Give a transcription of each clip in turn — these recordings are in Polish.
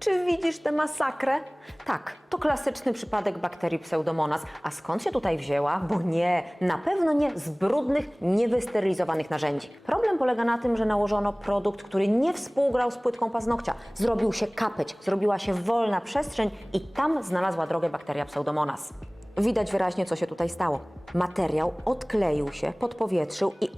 Czy widzisz tę masakrę? Tak, to klasyczny przypadek bakterii Pseudomonas. A skąd się tutaj wzięła? Bo nie, na pewno nie z brudnych, niewysterylizowanych narzędzi. Problem polega na tym, że nałożono produkt, który nie współgrał z płytką paznokcia. Zrobił się kapeć, zrobiła się wolna przestrzeń i tam znalazła drogę bakteria Pseudomonas. Widać wyraźnie, co się tutaj stało. Materiał odkleił się, podpowietrzył i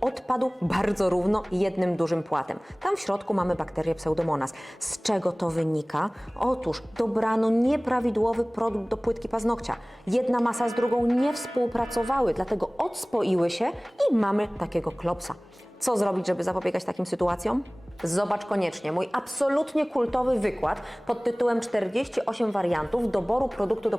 odpadł bardzo równo jednym dużym płatem. Tam w środku mamy bakterię Pseudomonas. Z czego to wynika? Otóż dobrano nieprawidłowy produkt do płytki paznokcia. Jedna masa z drugą nie współpracowały, dlatego odspoiły się i mamy takiego klopsa. Co zrobić, żeby zapobiegać takim sytuacjom? Zobacz koniecznie mój absolutnie kultowy wykład pod tytułem 48 wariantów doboru produktu do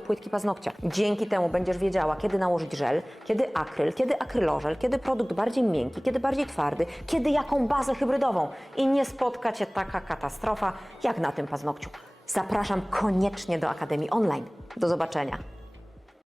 płytki paznokcia. Dzięki temu będziesz wiedziała, kiedy nałożyć żel, kiedy akryl, kiedy akrylożel, kiedy produkt bardziej miękki, kiedy bardziej twardy, kiedy jaką bazę hybrydową. I nie spotka Cię taka katastrofa jak na tym paznokciu. Zapraszam koniecznie do Akademii Online. Do zobaczenia.